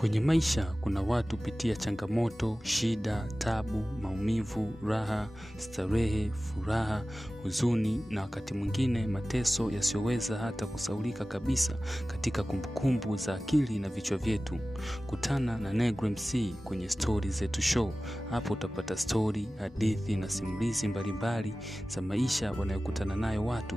Kwenye maisha kuna watu hupitia changamoto, shida, tabu, maumivu, raha, starehe, furaha, huzuni na wakati mwingine mateso yasiyoweza hata kusaulika kabisa katika kumbukumbu za akili na vichwa vyetu. Kutana na Negro MC kwenye Stori Zetu Show. Hapo utapata stori, hadithi na simulizi mbalimbali za maisha wanayokutana nayo watu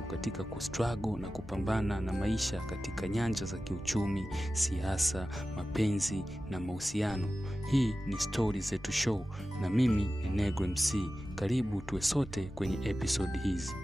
katika kustruggle na kupambana na maisha katika nyanja za kiuchumi, siasa, mapenzi na mahusiano. Hii ni Stori Zetu Show na mimi ni Negro MC. Karibu tuwe sote kwenye episode hizi.